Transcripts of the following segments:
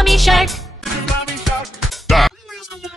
mommy shark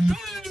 Yeah.